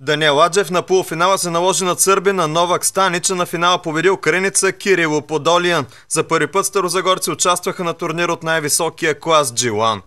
Даниел Аджев на полуфинала се наложи на Новак Станич, на финала победил Креница Кирило Подолиян. За първи път старозагорци участваха на турнир от най-високия клас G1.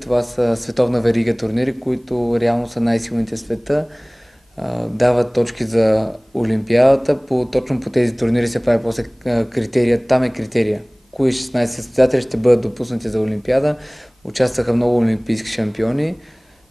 Това са световна верига турнири, които реално са най-силните в света. Дават точки за Олимпиадата. По, точно по тези турнири се прави после критерия. Там е критерия. Кои 16 състезатели ще бъдат допуснати за Олимпиада. Участваха много олимпийски шампиони.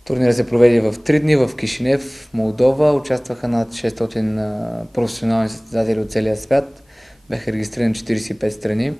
Турнира се проведе в три дни в Кишинев, Молдова. Участваха над 600 професионални състезатели от целия свят. Бяха регистрирани 45 страни.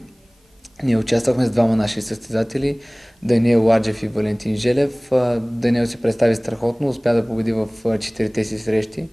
Ние участвахме с двама наши състезатели, Даниел Ладжев и Валентин Желев. Даниел се представи страхотно, успя да победи в четирите си срещи,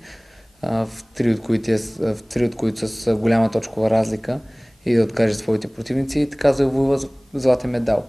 в три от които, е в три от които с голяма точкова разлика и да откаже своите противници и така завоюва златен медал.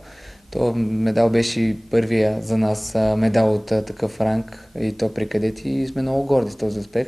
То медал беше първия за нас медал от такъв ранг и то при кадети и сме много горди с този успех.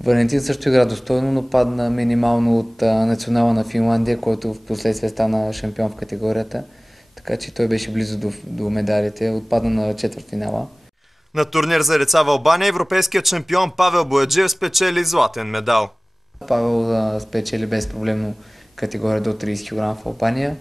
Валентин също игра достойно, но падна минимално от национала на Финландия, който в последствие стана шампион в категорията. Така че той беше близо до, до медалите, отпадна на четвъртфинала. На турнир за деца в Албания европейският шампион Павел Бояджиев спечели златен медал. Павел спечели безпроблемно категория до 30 кг в Албания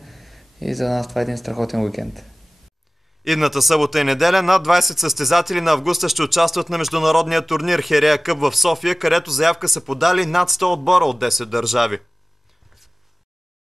и за нас това е един страхотен уикенд. Идната събота и неделя над 20 състезатели на августа ще участват на международния турнир Херея Къп в София, където заявка са подали над 100 отбора от 10 държави.